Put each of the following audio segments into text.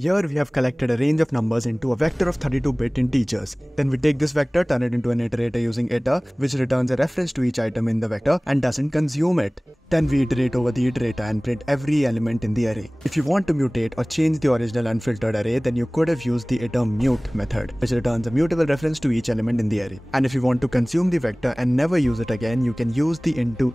Here we have collected a range of numbers into a vector of 32-bit integers. Then we take this vector, turn it into an iterator using iter, uh, which returns a reference to each item in the vector and doesn't consume it. Then we iterate over the iterator and print every element in the array. If you want to mutate or change the original unfiltered array, then you could have used the iter mute method, which returns a mutable reference to each element in the array. And if you want to consume the vector and never use it again, you can use the into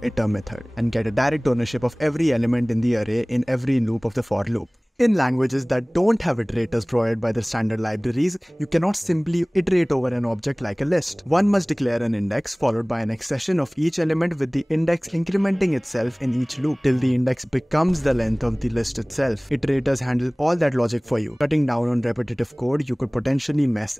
iter method and get a direct ownership of every element in the array in every loop of the for loop. In languages that don't have iterators provided by the standard libraries, you cannot simply iterate over an object like a list. One must declare an index followed by an accession of each element with the index incrementing itself in each loop till the index becomes the length of the list itself. Iterators handle all that logic for you. Cutting down on repetitive code you could potentially mess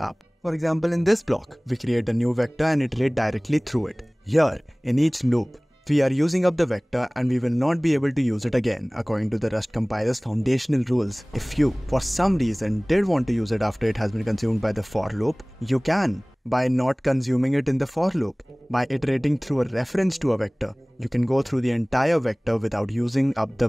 up. For example, in this block, we create a new vector and iterate directly through it. Here, in each loop, we are using up the vector and we will not be able to use it again according to the Rust compiler's foundational rules. If you, for some reason, did want to use it after it has been consumed by the for loop, you can by not consuming it in the for loop. By iterating through a reference to a vector, you can go through the entire vector without using up the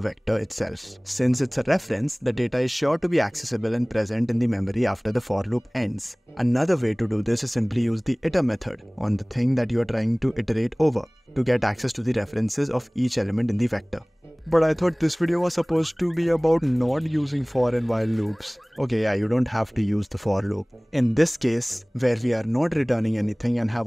vector itself. Since it's a reference, the data is sure to be accessible and present in the memory after the for loop ends. Another way to do this is simply use the iter method on the thing that you are trying to iterate over to get access to the references of each element in the vector. But I thought this video was supposed to be about not using for and while loops. Okay, yeah, you don't have to use the for loop. In this case, where we are not returning anything and have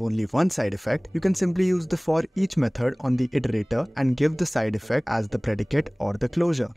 only one side effect, you can simply use the for each method on the iterator and give the side effect as the predicate or the closure.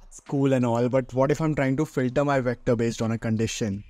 That's cool and all, but what if I'm trying to filter my vector based on a condition?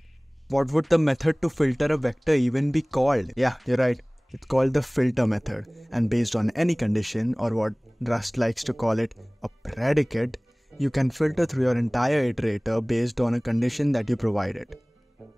What would the method to filter a vector even be called? Yeah, you're right. It's called the filter method, and based on any condition, or what Rust likes to call it a predicate, you can filter through your entire iterator based on a condition that you provided.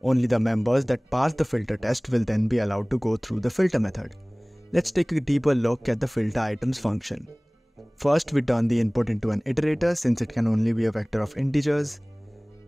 Only the members that pass the filter test will then be allowed to go through the filter method. Let's take a deeper look at the filter items function. First, we turn the input into an iterator since it can only be a vector of integers.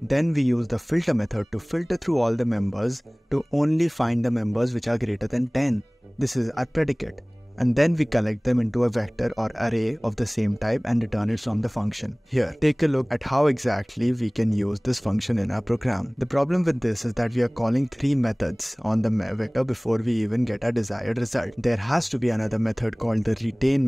Then we use the filter method to filter through all the members to only find the members which are greater than 10. This is our predicate and then we collect them into a vector or array of the same type and return it from the function. Here, take a look at how exactly we can use this function in our program. The problem with this is that we are calling three methods on the vector before we even get a desired result. There has to be another method called the retain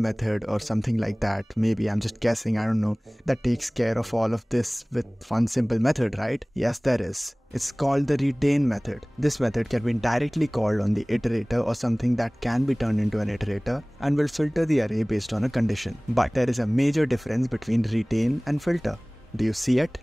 method or something like that. Maybe I'm just guessing, I don't know, that takes care of all of this with one simple method, right? Yes, there is. It's called the retain method. This method can be directly called on the iterator or something that can be turned into an iterator and will filter the array based on a condition. But there is a major difference between retain and filter. Do you see it?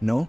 No?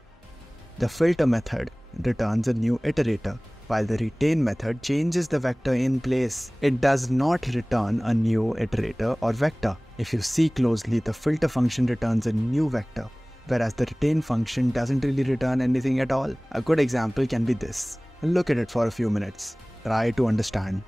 The filter method returns a new iterator while the retain method changes the vector in place. It does not return a new iterator or vector. If you see closely, the filter function returns a new vector whereas the retain function doesn't really return anything at all. A good example can be this. Look at it for a few minutes. Try to understand.